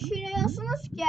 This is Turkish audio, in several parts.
düşünüyorsunuz ki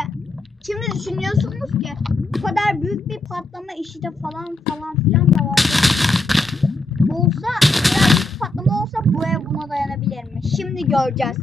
şimdi düşünüyorsunuz ki bu kadar büyük bir patlama işte falan falan filan da var. Olsa bu kadar büyük bir patlama olsa bu ev buna dayanabilir mi? Şimdi göreceğiz.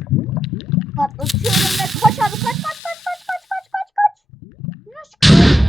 Patlatıyorum ve kaç abi kaç kaç kaç kaç kaç. Nasıl kaç?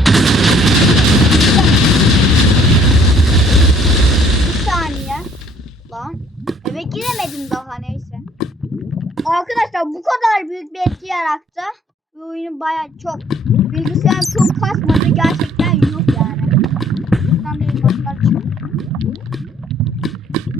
Bir saniye. Lan eve giremedim daha neyse. Arkadaşlar bu kadar büyük bir etki yarattı. Bu oyunu baya çok bilgisayar çok kasmadı gerçekten yok yani. Buradan bir çıktı.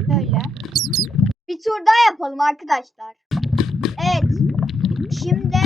Böyle. Bir tur daha yapalım arkadaşlar. Evet. Şimdi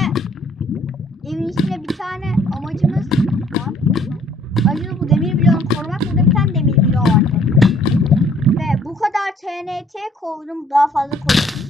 evin içinde bir tane amacımız var. Acaba bu demir bloğunu korumak burada bir tane demir bloğu var. Ve bu kadar TNT koydum daha fazla koydum.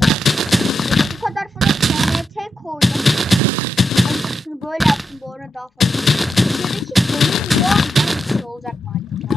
daha fazla. Videodaki boyun bloğu hangisi olacak maalesef.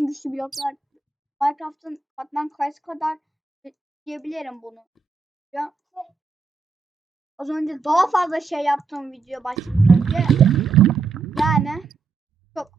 En güçlü bloklar. Minecraft'ın Batman kayısı kadar diyebilirim bunu. Ya az önce daha fazla şey yaptım video başlamadan önce. Yani çok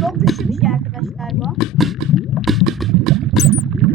çok güçlü bir şey arkadaşlar bu.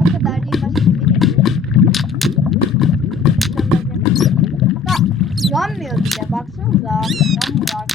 O kadar değil başka bir şey. Ya, yanmıyor bile baksanıza. Yanmıyor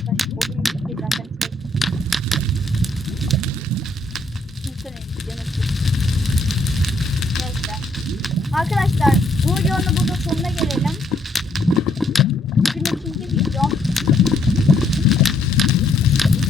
Arkadaşlar bu videonun da burada sonuna gelelim. Bugün ikinci videom.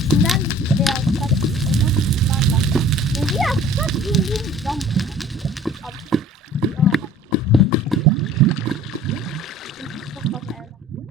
İçinden beyaz bunlarla. Bu beyaz saç bildiğim elma.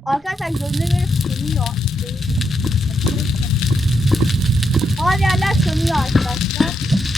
Arkadaşlar gözüne göre sönüyor. Bazı yerler sönüyor arkadaşlar.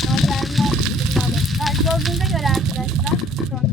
Bazı yerler sönüyor. Yani gördüğünüze göre arkadaşlar. Sönüyor.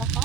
Aha.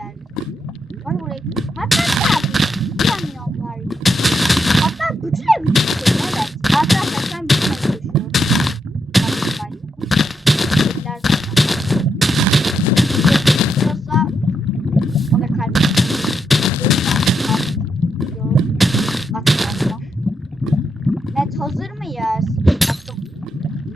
again.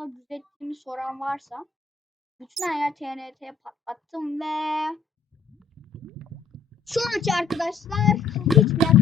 Fazla düzelttiğimi soran varsa. Bütün her yer TNT patlattım ve sonuç arkadaşlar hiçbir yer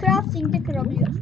Crafting'de kırabiliyoruz.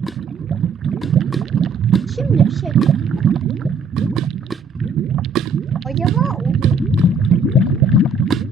Şimdi bir şey. Acaba o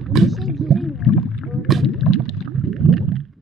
bu işe girilmiyor. Böyle.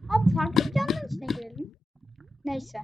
Abi farklı bir canlının içine girelim. Neyse.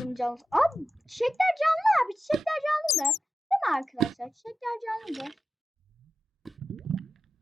Bunun canlısı. Abi çiçekler canlı abi. Çiçekler canlıdır. Değil mi arkadaşlar? Çiçekler canlıdır.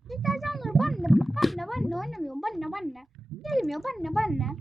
Çiçekler canlıdır. Banne, banne, banne oynamıyorum. Banne, banne. Gelmiyor. Banne, banne.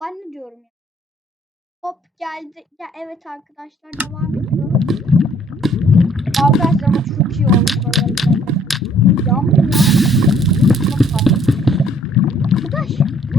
Banne diyorum ya. Hop geldi. Ya evet arkadaşlar devam ediyoruz. Arkadaşlar ama çok iyi oldu. Çok fazla. Arkadaş, arkadaş.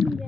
şimdi.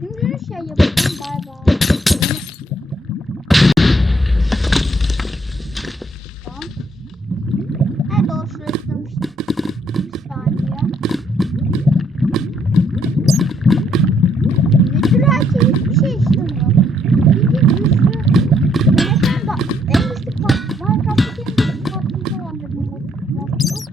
Şimdi şey yapalım. Bay bay.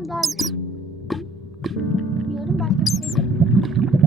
bundan daha güçlü. Yarın başka bir şey yapacağım.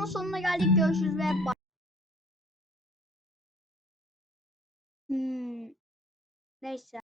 videonun sonuna geldik. Görüşürüz ve bye. Hmm. Neyse.